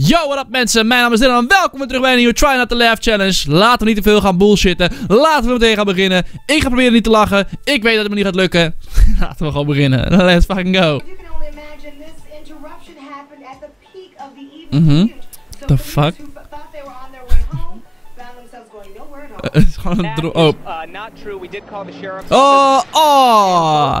Yo, wat up mensen? Mijn naam is Dylan en welkom weer terug bij een nieuwe Try Not To Laugh Challenge. Laten we niet te veel gaan bullshitten. Laten we meteen gaan beginnen. Ik ga proberen niet te lachen. Ik weet dat het me niet gaat lukken. Laten we gewoon beginnen. Let's fucking go. You can only imagine this interruption happened at the peak of the evening Mhm. So The commuters fuck? who thought they were on their way home found themselves going nowhere at all. Het is gewoon een Oh. uh, not true. We did call the sheriff's Oh, oh.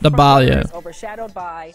Daar baal je. Overshadowed by.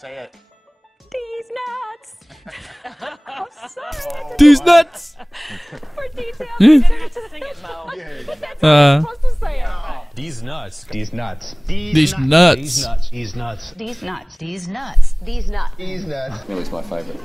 These nuts. I'm sorry. Die is nuts. For details, Hm? you didn't have to sing it, Mo. That's how Uh. you're supposed to say it. These nuts. These nuts. These nuts. These nuts. These nuts. These nuts. These nuts. These nuts. These nuts. Millie's my favorite.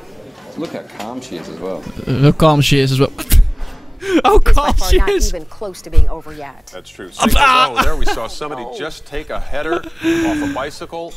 Look how calm she is as well. How calm she is as well. How calm by far she not is. even close to being over yet. That's true. Six Ah. ago, there we saw somebody just take a header off a bicycle.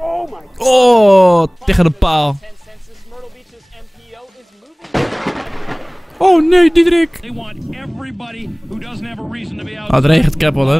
Oh my god. Oh, tegen de paal. Oh nee, Diederik. Oh, het regent Keppel, hè?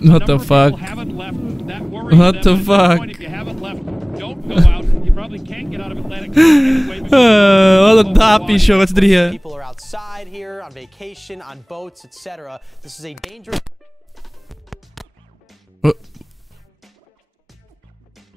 What the fuck? What the fuck? uh, wat een daapie, show, met z'n drieën. People are outside here, on vacation, on boats, etc. This is a dangerous...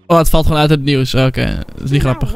Oh, het valt gewoon uit het nieuws. Oké, dat is niet grappig.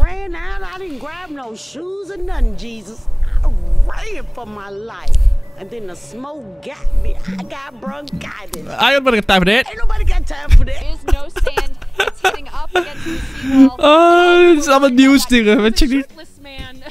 And then the smoke got me. I got bronchitis. I got maar time voor dit. Ain't nobody got time for that. is no sand. It's hitting up against the seawall. Oh, dit is allemaal nieuwsdingen, weet je niet? Man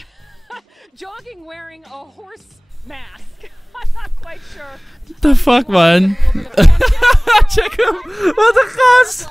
jogging wearing a horse mask. I'm not quite sure. What the fuck, man? check him. What the cost?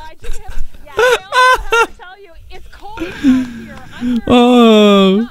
Oh.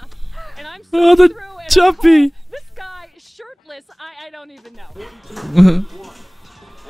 Oh, the choppy. This guy shirtless. I, I don't even know.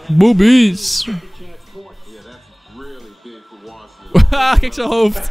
Boobies. Kijk zijn hoofd.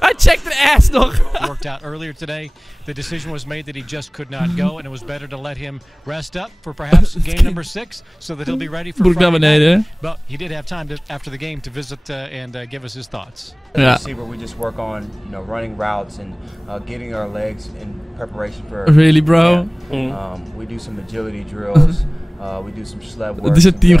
Hij checkt de ass nog. worked out earlier today. The decision was made that he just could not go, and it was better to let him rest up for perhaps game number six, so that he'll be ready for Broek naar Friday night. beneden. But he did have time to, after the game to visit uh, and uh, give us his thoughts. Ja. See where we just work on, you know, running routes and uh, getting our legs in preparation for. Really, bro? Yeah. Um, we do some agility drills. Uh, we do some sled work. Het is een some band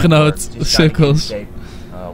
teamgenoot, work, just trying to get in Cirkels. shape.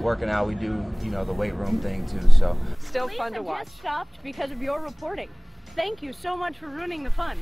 Uh, working out, we do, you know, the weight room thing too. So. Still fun to watch. stopped because of your reporting. Thank you so much for ruining the fun.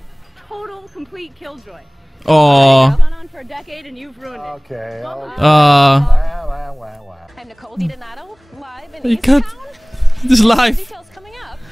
Total, complete killjoy. Oh. It's gone on for a decade and you've ruined it. Okay. Ah. Wow, wow, wow, wow. I'm Nicole DiDonato, live in Je kan... Het is live. Details coming up.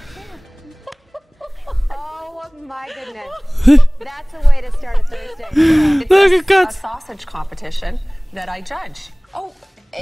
Oh my goodness. That's a way to start a Thursday. Look at kat. sausage competition that I judge. Oh,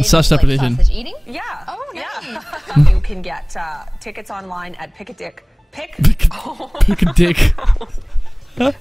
Sausage. Sausage eating? yeah. Oh, yeah. you can get uh, tickets online at Pick a Dick. Pick. Pick a dick.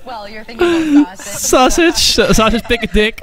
Well, you're thinking about sausage. Sausage. Sausage pick a dick.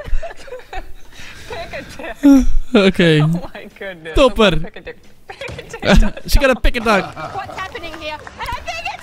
Pick a Dick. Oké. Oh my goodness. Topper. Pick a Dick. Pick a Dick. She got a pick a duck. What's happening here? And I think it's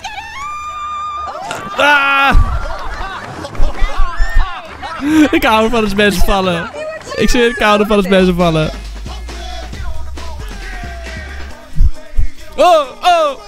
Ah! Ik hou ervan als mensen vallen. Ik zweer, ik hou ervan als mensen vallen. Oh, oh!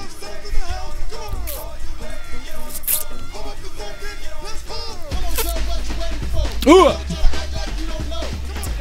Oeh!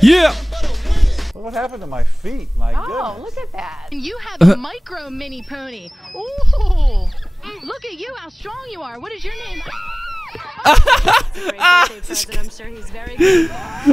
Yeah! Look What happened to my feet? My Oh, goodness. Oh, look at that. You have a micro mini pony. Ooh. Look at you, how strong you are. What is your name?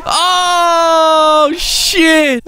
Oh, shit.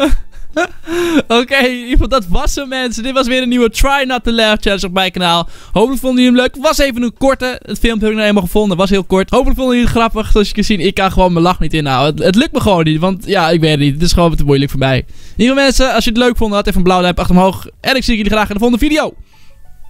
Oké, in ieder geval dat was hem mensen. Dit was weer een nieuwe Try Not To Laugh challenge op mijn kanaal. Hopelijk vonden jullie hem leuk. Was even een korte. Het filmpje heb ik nog eenmaal gevonden. Was heel kort. Hopelijk vonden jullie het grappig. Zoals je kan zien, ik kan gewoon mijn lach niet inhouden. Het, het lukt me gewoon niet. Want ja, ik weet het niet. Het is gewoon te moeilijk voor mij. In ieder geval mensen, als je het leuk vond, laat even een blauw duimpje achter omhoog. En ik zie jullie graag in de volgende video.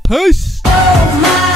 Peace!